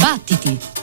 Battiti!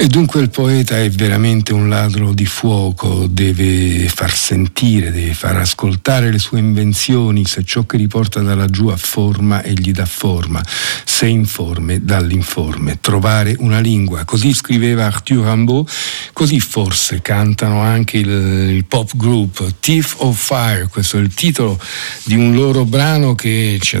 Dunque il poeta è veramente un ladro di fuoco, deve far sentire, deve far ascoltare le sue invenzioni, se ciò che riporta da laggiù ha forma e gli dà forma, se informe dall'informe, trovare una lingua. Così scriveva Arthur Rimbaud, così forse cantano anche il, il pop group Thief of Fire, questo è il titolo di un loro brano che ci ha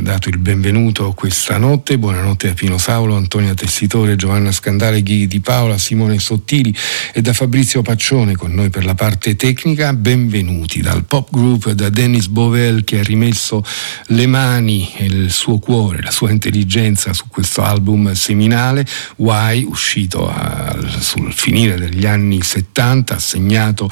dato il benvenuto questa notte. Buonanotte a Pino Saulo, Antonia Tessitore, Giovanna Scandale, Ghidi Di Paola, Simone Sottili e da Fabrizio Paccione con noi per la parte tecnica. Benvenuti dal pop group da Dennis Bovel che ha rimesso le mani e il suo cuore, la sua intelligenza su questo album seminale Why, uscito a, sul finire degli anni 70, ha segnato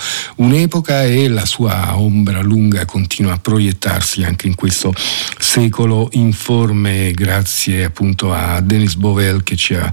un'epoca e la sua ombra lunga continua a proiettarsi anche in questo secolo informe grazie appunto a Dennis Bovel che ci ha,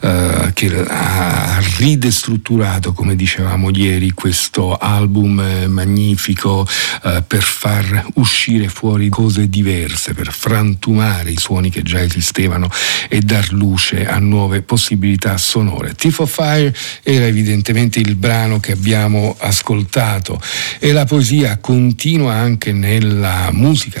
uh, che ha ridestrutturato, come dicevamo ieri, questo album eh, magnifico eh, per far uscire fuori cose diverse, per frantumare i suoni che già esistevano e dar luce a nuove possibilità sonore. Thief of Fire era evidentemente il brano che abbiamo ascoltato e la poesia continua anche nella musica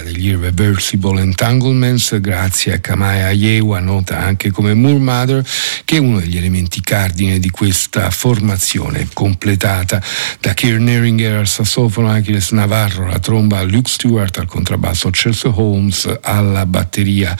degli Irreversible Entanglements grazie a Kamaya Ayewa, nota anche come Moor Mother, che è uno degli elementi cardine di questa formazione completata da Kieran Eringer al sassofono, Achilles Navarro alla tromba, Luke Stewart al contrabbasso, Chelsea Holmes alla batteria.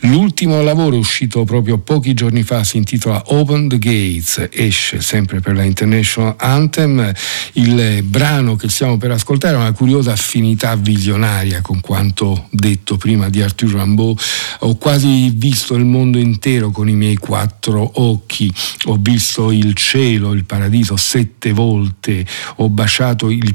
L'ultimo lavoro uscito proprio pochi giorni fa si intitola Open the Gates, esce sempre per la International Anthem. Il brano che stiamo per ascoltare ha una curiosa affinità visionaria con quanto detto prima di Arthur Rimbaud. Ho quasi visto il mondo intero con i miei quattro occhi, ho visto il cielo, il paradiso sette volte, ho baciato il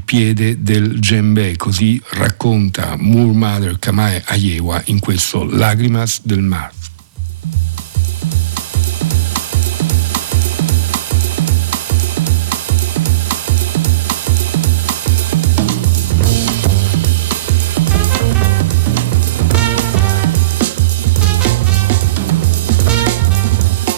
piede del Djembe, così racconta Moor Mother Kamae Ayewa in questo Lagrimas del Mar.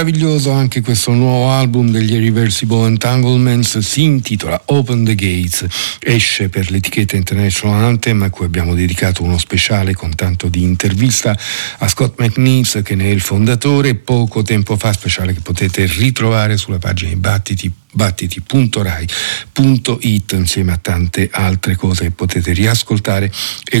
meraviglioso anche questo nuovo album degli Irreversible Entanglements, si intitola Open the Gates, esce per l'etichetta International Anthem a cui abbiamo dedicato uno speciale con tanto di intervista a Scott McNeese che ne è il fondatore poco tempo fa, speciale che potete ritrovare sulla pagina Battiti battiti.rai.it insieme a tante altre cose che potete riascoltare e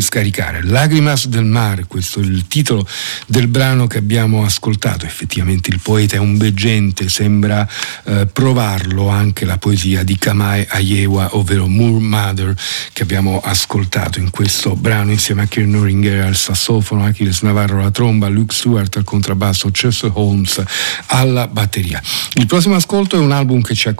scaricare. Lagrimas del mare, questo è il titolo del brano che abbiamo ascoltato. Effettivamente il poeta è un veggente, sembra eh, provarlo anche la poesia di Kamae Ayewa, ovvero Moor Mother, che abbiamo ascoltato in questo brano insieme a Kieran Noringer al sassofono, Achilles Navarro alla tromba, Luke Stewart al contrabbasso, Chester Holmes alla batteria. Il prossimo ascolto è un album che ci ha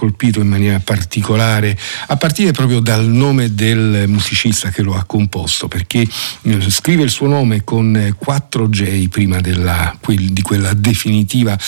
colpito in maniera particolare, a partire proprio dal nome del musicista che lo ha composto, perché eh, scrive il suo nome con 4 J prima della, di quella definitiva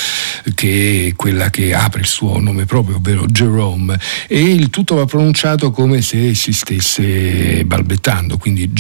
che è quella che apre il suo nome proprio, ovvero Jerome, e il tutto va pronunciato come se si stesse balbettando, quindi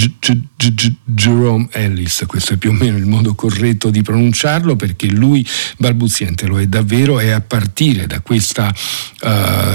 Jerome Ellis, questo è più o meno il modo corretto di pronunciarlo perché lui balbuziente lo è davvero e a partire da questa uh,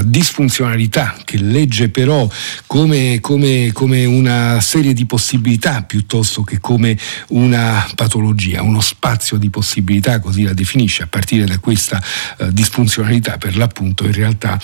disfunzionalità che legge però come, come, come una serie di possibilità piuttosto che come una patologia, uno spazio di possibilità, così la definisce, a partire da questa uh, disfunzionalità per l'appunto in realtà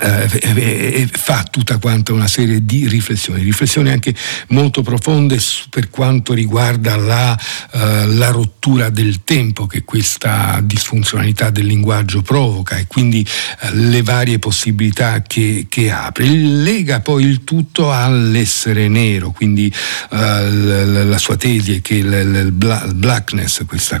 eh, fa tutta quanta una serie di riflessioni, riflessioni anche molto profonde per quanto riguarda la, eh, la, rottura del tempo che questa disfunzionalità del linguaggio provoca e quindi eh, le varie possibilità che, che, apre. Lega poi il tutto all'essere nero, quindi eh, la, la, sua tesi è che il, il blackness, questa,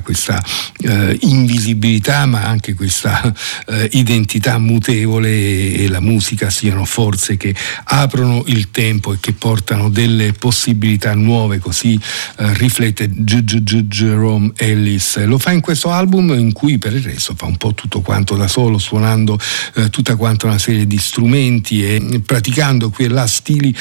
questa eh, invisibilità ma anche questa eh, identità mutevole e la musica siano forze che aprono il tempo e che portano delle possibilità nuove, così eh, riflette Jerome Ellis. Lo fa in questo album in cui per il resto fa un po' tutto quanto da solo, suonando eh, tutta quanta una serie di strumenti e praticando qui e là stili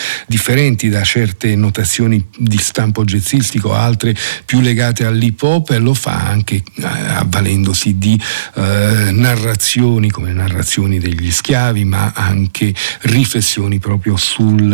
differenti da certe notazioni di stampo jazzistico, altre più legate all'hip hop e lo fa anche eh, avvalendosi di eh, narrazioni come narrazioni degli schiavi, ma anche riflessioni proprio sul,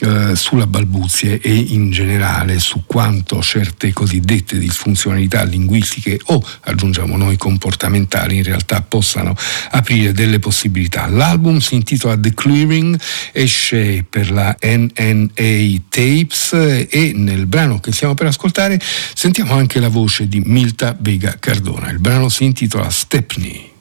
eh, sulla balbuzie e in generale su quanto certe cosiddette disfunzionalità linguistiche o aggiungiamo noi comportamentali in realtà possano aprire delle possibilità. L'album si intitola The Clearing, esce per la NNA Tapes e nel brano che stiamo per ascoltare sentiamo anche la voce di Milta Vega Cardona. Il brano si intitola Stepney.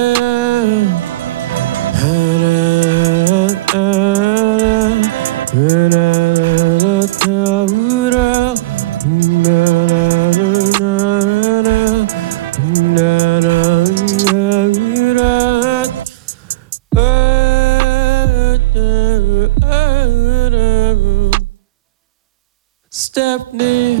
Stepney,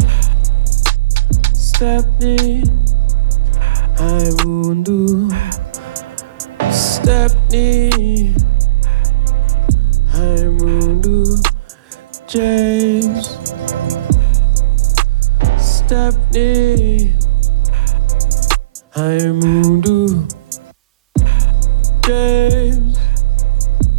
Stepney, I won't do. Stepney.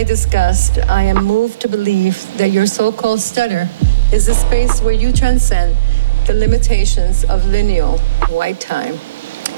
I discussed, I am moved to believe that your so called stutter is a space where you transcend the limitations of lineal white time,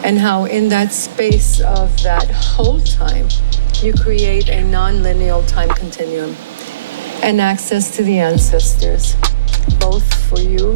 and how in that space of that whole time, you create a non lineal time continuum and access to the ancestors, both for you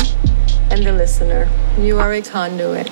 and the listener. You are a conduit.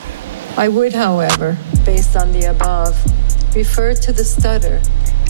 I would, however, based on the above, refer to the stutter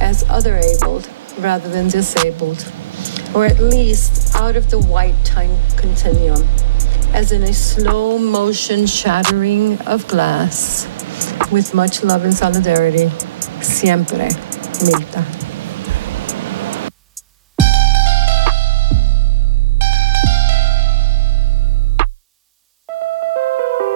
as other abled rather than disabled, or at least out of the white time continuum, as in a slow motion shattering of glass. With much love and solidarity, siempre, Milta.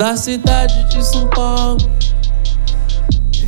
Da cidade de São Paulo.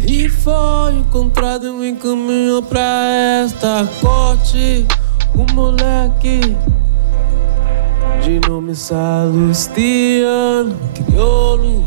E foi encontrado em caminho pra esta corte. Um moleque de nome Salustiano, crioulo,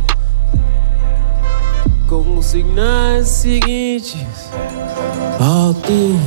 com os sinais seguintes: alto,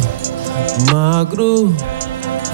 magro,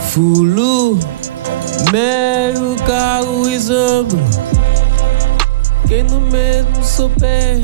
fulo, meio carro e zambro. Quem no mesmo sopé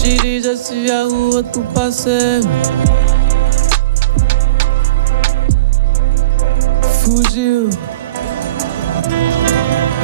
dirija-se a rua do passeio. Fugiu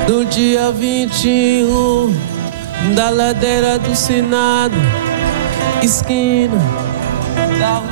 no dia 21 da ladeira do Senado, esquina da rua.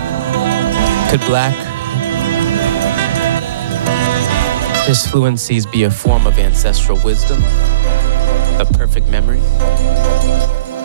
Could black disfluencies be a form of ancestral wisdom? A perfect memory?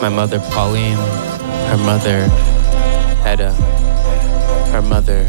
My mother, Pauline, her mother, Hedda, her mother.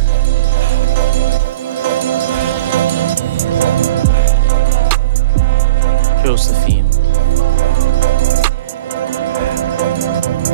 Josephine.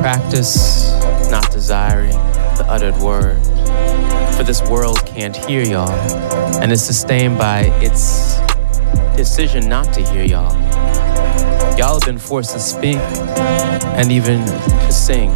Practice not desiring the uttered word for this world can't hear y'all and is sustained by its decision not to hear y'all. Y'all have been forced to speak and even to sing.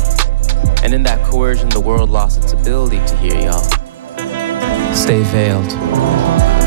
And in that coercion, the world lost its ability to hear y'all. Stay veiled.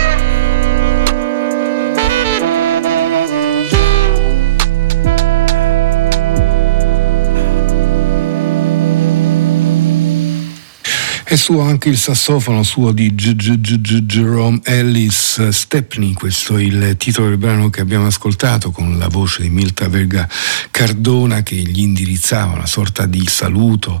Suo anche il sassofono suo di Jerome Ellis Stepney, questo è il titolo del brano che abbiamo ascoltato con la voce di Milta Verga Cardona che gli indirizzava una sorta di saluto.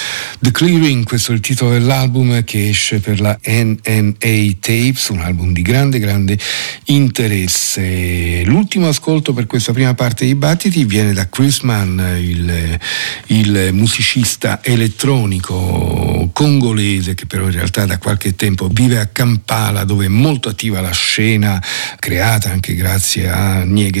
The Clearing, questo è il titolo dell'album che esce per la NNA Tapes, un album di grande, grande interesse. L'ultimo ascolto per questa prima parte dei battiti viene da Chris Mann, il, il musicista elettronico congolese che però in realtà da qualche tempo vive a Kampala dove è molto attiva la scena creata anche grazie a Nieghe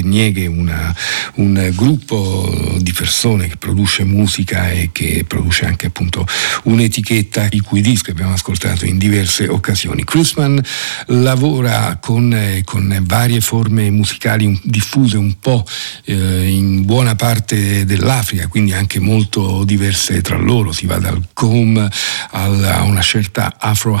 Nieghe, una, un gruppo di persone che produce musica e che produce anche appunto un'etichetta i cui dischi abbiamo ascoltato in diverse occasioni. Chrisman lavora con, eh, con varie forme musicali diffuse un po' eh, in buona parte dell'Africa, quindi anche molto diverse tra loro, si va dal com a una certa Afro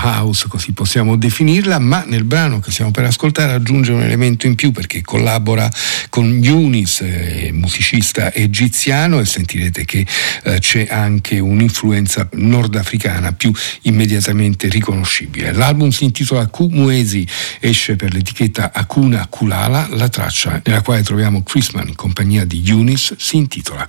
House, così possiamo definirla, ma nel brano che stiamo per ascoltare aggiunge un elemento in più perché collabora con Yunis, eh, musicista egiziano, e sentirete che eh, c'è anche un'influenza nordafricana più immediatamente riconoscibile. L'album si intitola Kumuesi, esce per l'etichetta Akuna Kulala, la traccia nella quale troviamo Chrisman in compagnia di Yunis si intitola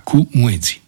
Kumuezi.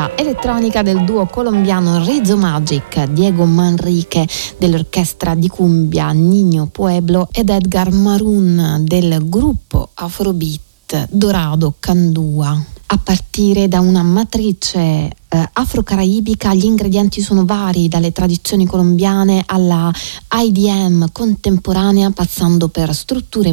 Cumbia elettronica del duo colombiano Rizzo Magic, Diego Manrique dell'orchestra di cumbia Nino Pueblo ed Edgar Marun del gruppo Afrobeat Dorado Candua. A partire da una matrice eh, afro-caraibica gli ingredienti sono vari, dalle tradizioni colombiane alla IDM contemporanea, passando per strutture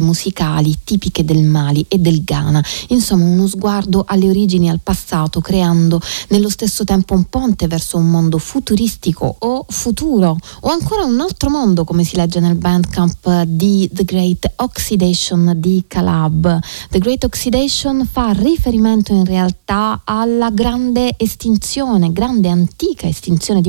musicali tipiche del Mali e del Ghana. Insomma, uno sguardo alle origini al passato, creando nello stesso tempo un ponte verso un mondo futuristico o futuro, o ancora un altro mondo, come si legge nel bandcamp di The Great Oxidation di Calab. The Great Oxidation fa riferimento in realtà alla grande estinzione estinzione, grande antica estinzione di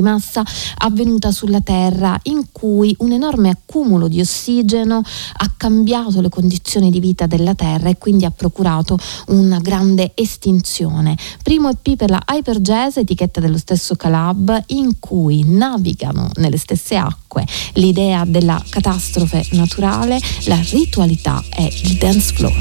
massa avvenuta sulla Terra in cui un enorme accumulo di ossigeno ha cambiato le condizioni di vita della Terra e quindi ha procurato una grande estinzione. Primo EP per la Hyper Jazz, etichetta dello stesso Calab, in cui navigano nelle stesse acque l'idea della catastrofe naturale, la ritualità e il dance floor.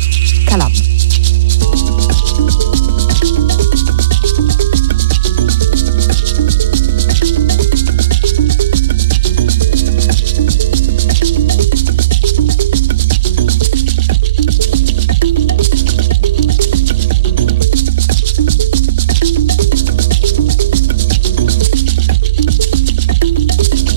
Calab.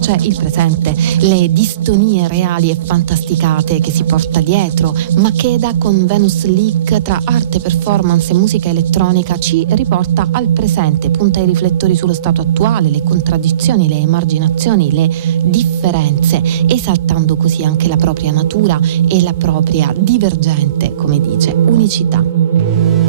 C'è il presente, le distonie reali e fantasticate che si porta dietro. Makeda con Venus Leak tra arte, performance e musica elettronica ci riporta al presente, punta i riflettori sullo stato attuale, le contraddizioni, le emarginazioni, le differenze, esaltando così anche la propria natura e la propria divergente, come dice, unicità.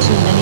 two.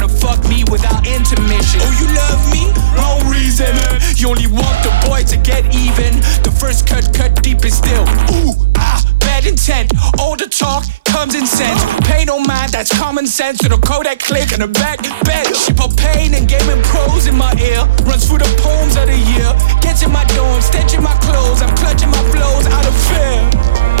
Common sense. To the Kodak click and the back bed. She put pain and gaming pros in my ear. Runs through the poems of the year. Gets in my dome, stenching my clothes. I'm clutching my flows out of fear.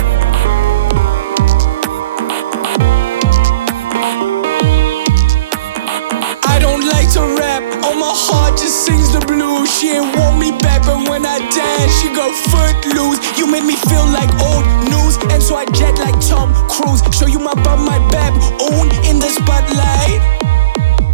The blues. She ain't want me back, but when I dance, she go footloose. You made me feel like old news, and so I jet like Tom Cruise. Show you my bum, my bab, own in the spotlight,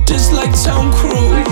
just like Tom Cruise.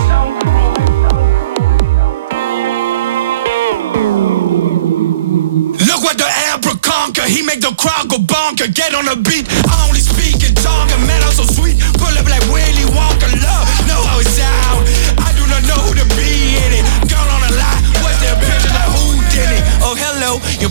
Look what the emperor conquer. He make the crowd go bonker. Get on the beat. I only speak in tongue. Man, I'm so sweet.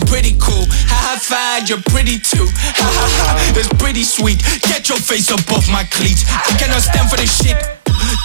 Pretty cool. Ha ha, fine, you're pretty too. Ha ha ha, it's pretty sweet. Get your face off my cleats. I cannot stand for this shit.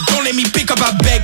Don't let me pick up, I beg.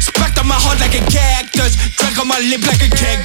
Sparked on my heart like a cactus. Drink on my lip like a keg.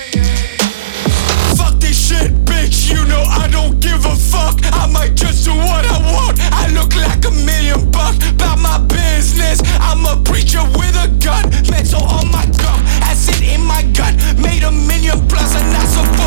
Fuck this shit, bitch. You know I don't give a fuck. I might just do what I want. I look like a million bucks. About my business. I'm a preacher with a gun. Metal on my gum. Acid in my gut. Made a million plus and not enough.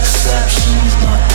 Exceptions, not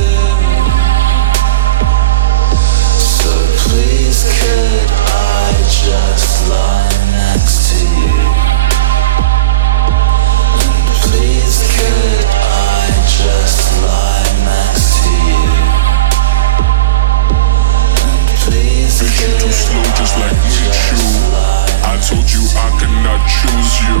I cannot choose you.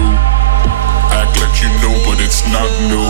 Act like you know, but it's not new.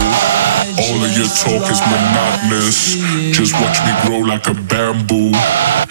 All of your talk is monotonous. Just watch me grow like a bamboo.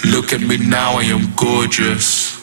Look at me now, I am gorgeous.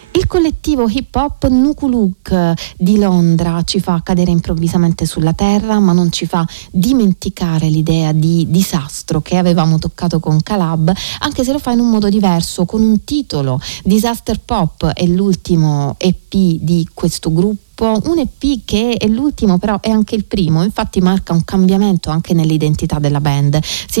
Il collettivo hip hop Nukuluk di Londra ci fa cadere improvvisamente sulla terra, ma non ci fa dimenticare l'idea di disastro che avevamo toccato con Calab, anche se lo fa in un modo diverso, con un titolo. Disaster Pop è l'ultimo EP di questo gruppo un EP che è l'ultimo però è anche il primo, infatti marca un cambiamento anche nell'identità della band. Si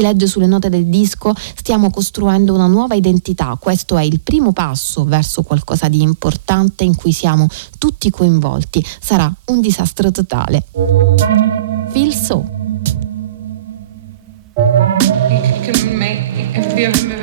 legge sulle note del disco, stiamo costruendo una nuova identità, questo è il primo passo verso qualcosa di importante in cui siamo tutti coinvolti, sarà un disastro totale. Feel so. You can make, if you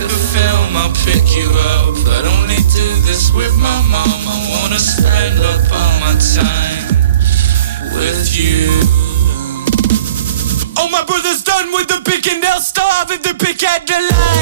film, I'll pick you up. I don't need to do this with my mom. I wanna spend up all my time with you. Oh, my brother's done with the pick and they'll starve if they pick at the line.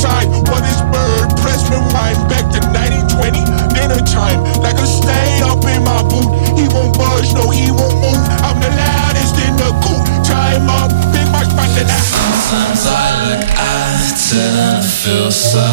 time. What is bird? Press rewind back to 1920. Dinner time. Like a up in my boot. He won't budge, no, he won't move. I'm the loudest in the. Time up. Big to that. Sometimes I look at it and feel so.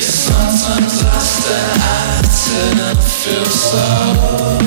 Sometimes I stare at it and feel so.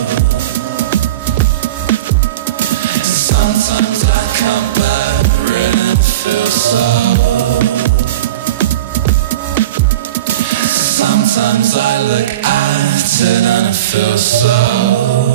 and I feel so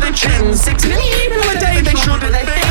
to the gym. Six million people a day they shouldn't be.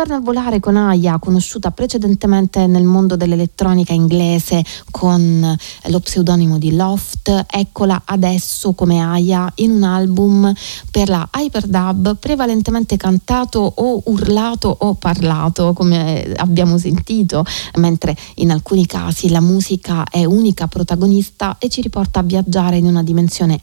torna a volare con Aya, conosciuta precedentemente nel mondo dell'elettronica inglese con eh, lo pseudonimo di Loft, eccola adesso come Aya in un album per la Hyperdub prevalentemente cantato o urlato o parlato, come abbiamo sentito, mentre in alcuni casi la musica è unica protagonista e ci riporta a viaggiare in una dimensione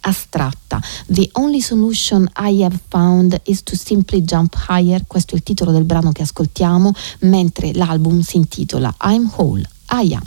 astratta fatta. The only solution I have found is to simply jump higher, questo è il titolo del brano che ascoltiamo, mentre l'album si intitola I'm Whole, I Am.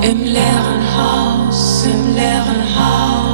Im leeren Haus, im leeren Haus.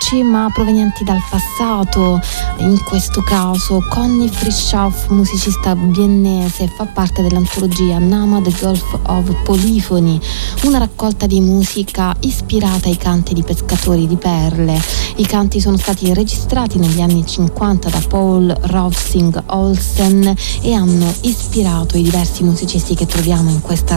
Voci ma provenienti dal passato, in questo caso Connie Frischoff, musicista viennese, fa parte dell'antologia Nama The Gulf of Polyphony, una raccolta di musica ispirata ai canti di pescatori di perle. I canti sono stati registrati negli anni 50 da Paul Rovsing Olsen e hanno ispirato i diversi musicisti che troviamo in questa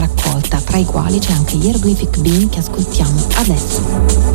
raccolta, tra i quali c'è anche Hieroglyphic Bean che ascoltiamo adesso.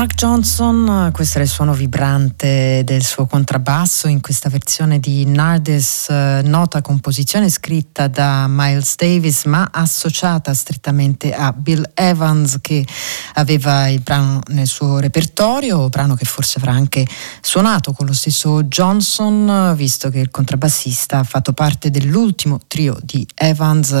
Johnson, questo è il suono vibrante del suo contrabbasso in questa versione di Nardis, eh, nota composizione scritta da Miles Davis ma associata strettamente a Bill Evans che aveva il brano nel suo repertorio, brano che forse avrà anche suonato con lo stesso Johnson, visto che il contrabbassista ha fatto parte dell'ultimo trio di Evans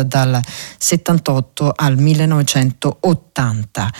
dal 78 al 1980.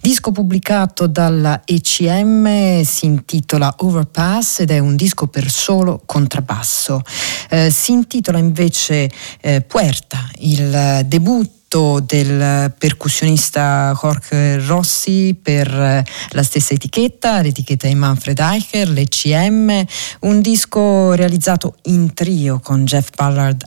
Disco pubblicato dal dalla ECM si intitola Overpass ed è un disco per solo contrabbasso. Eh, si intitola invece eh, Puerta, il debutto prodotto del percussionista Jorge Rossi per eh, la stessa etichetta, l'etichetta di Manfred Eicher, l'ECM, un disco realizzato in trio con Jeff Ballard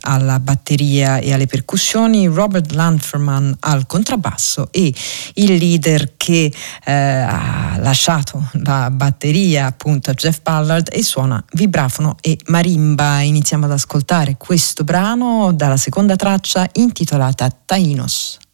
alla batteria e alle percussioni, Robert Landferman al contrabbasso e il leader che eh, ha lasciato la batteria appunto a Jeff Ballard e suona vibrafono e marimba. Iniziamo ad ascoltare questo brano dalla seconda traccia intitolata Taino latinos.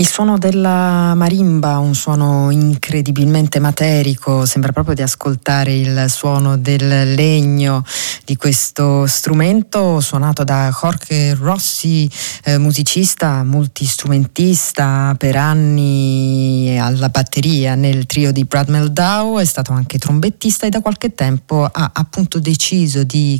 Venus. suono della marimba, un suono incredibilmente materico, sembra proprio di ascoltare il suono del legno di questo strumento suonato da Jorge Rossi, eh, musicista, multistrumentista per anni alla batteria nel trio di Brad Meldau, è stato anche trombettista e da qualche tempo ha appunto deciso di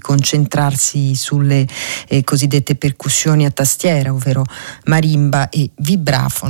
concentrarsi sulle eh, cosiddette percussioni a tastiera, ovvero marimba e vibrafono.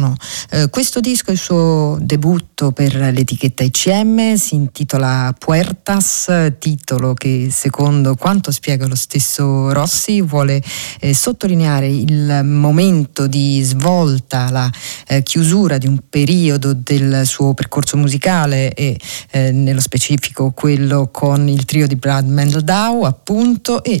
Eh, questo disco è il suo debutto per l'etichetta ICM, si intitola Puertas, titolo che secondo quanto spiega lo stesso Rossi vuole eh, sottolineare il momento di svolta, la eh, chiusura di un periodo del suo percorso musicale e eh, nello specifico quello con il trio di Brad Meldau appunto e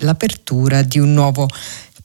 l'apertura di un nuovo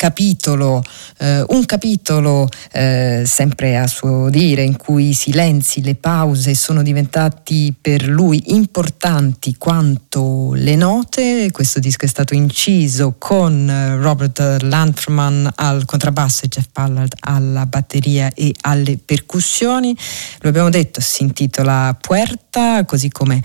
capitolo, eh, un capitolo eh, sempre a suo dire in cui i silenzi, le pause sono diventati per lui importanti quanto le note. Questo disco è stato inciso con Robert Landfman al contrabbasso e Jeff Ballard alla batteria e alle percussioni. Lo abbiamo detto, si intitola Puerta, così come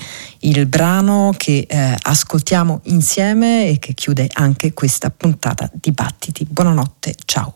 il brano che eh, ascoltiamo insieme e che chiude anche questa puntata di Battiti buonanotte, ciao.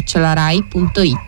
chiocciolarai.it